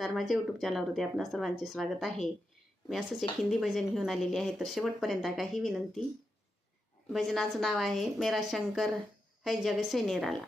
तर माझ्या यूट्यूब चॅनलवरती आपणा सर्वांचे स्वागत आहे. मी असंच एक हिंदी भजन घेऊन आलेली आहे तर शेवटपर्यंत काही विनंती. भजनाचं नाव आहे मेरा शंकर है जग से निराला.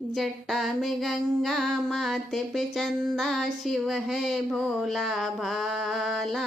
जट्टा में गंगा माते पे चंदा शिव है भोला भाला.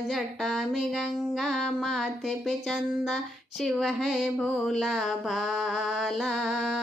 जट्टा में गंगा माथे पे चंदा शिव है भोला भाला.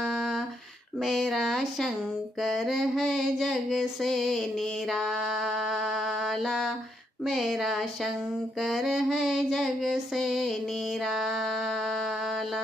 मेरा शंकर है जग से निराला। मेरा शंकर है जग से निराला।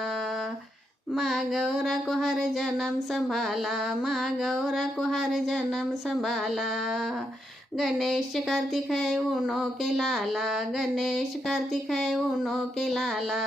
माँ गौरा को हर जन्म संभाला, माँ गौरा को हर जन्म संभाला। गणेश कार्तिक है उनो के लाला, गणेश कार्तिक है उनो के लाला।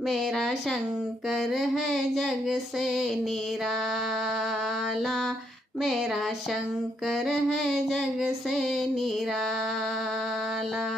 मेरा शंकर है जग से निराला। मेरा शंकर है जग से निराला।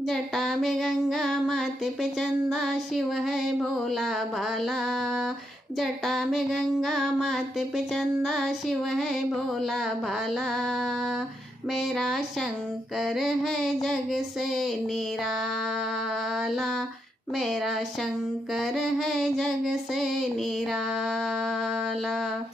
जटा में गंगा माथे पे चंदा, शिव है भोला भाला। जटा में गंगा माथे पे चंदा, शिव है भोला भाला। मेरा शंकर है जग से निराला। मेरा शंकर है जग से निराला।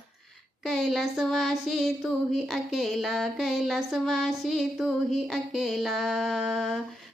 कैलासवासी तू ही अकेला, कैलासवासी तू ही अकेला।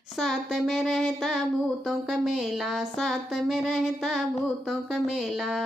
साथ में रहता भूतों का मेला, साथ में रहता भूतों का मेला।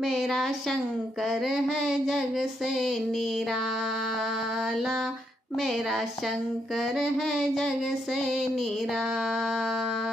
मेरा शंकर है जग से निराला, मेरा शंकर है जग से निराला।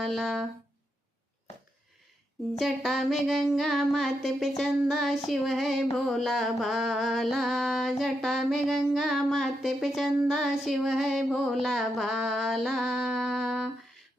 जटा में गंगा माथे पे चंदा, शिव है भोला भाला। जटा में गंगा माथे पे चंदा, शिव है भोला भाला।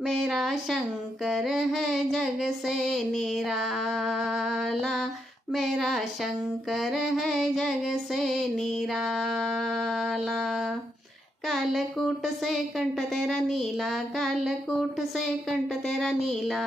मेरा शंकर है जग से निराला। मेरा शंकर है जग से निराला। कालकूट से कंठ तेरा नीला, कालकूट से कंठ तेरा नीला।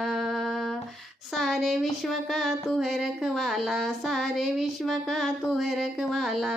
सारे विश्व का तू है रखवाला, सारे विश्व का तू है रखवाला।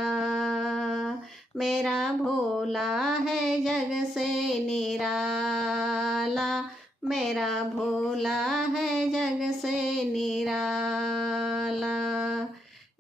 मेरा भोला है जग से निराला। मेरा भोला है जग से निराला।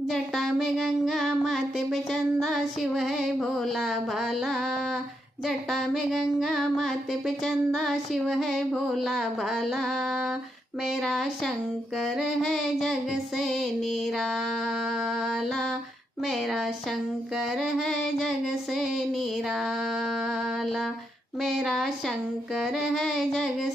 जटा में गंगा माथे पे चंदा, शिव है भोला भाला। जटा में गंगा माथे पे चंदा, शिव है भोला भाला। मेरा शंकर है जग से निराला। मेरा शंकर है जग से निराला। मेरा शंकर है जग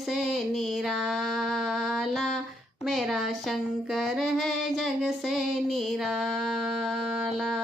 से निराला। मेरा शंकर है जग से निराला।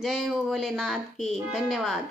जय हो भोलेनाथ की धन्यवाद।